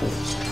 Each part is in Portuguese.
Thank you.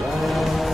Música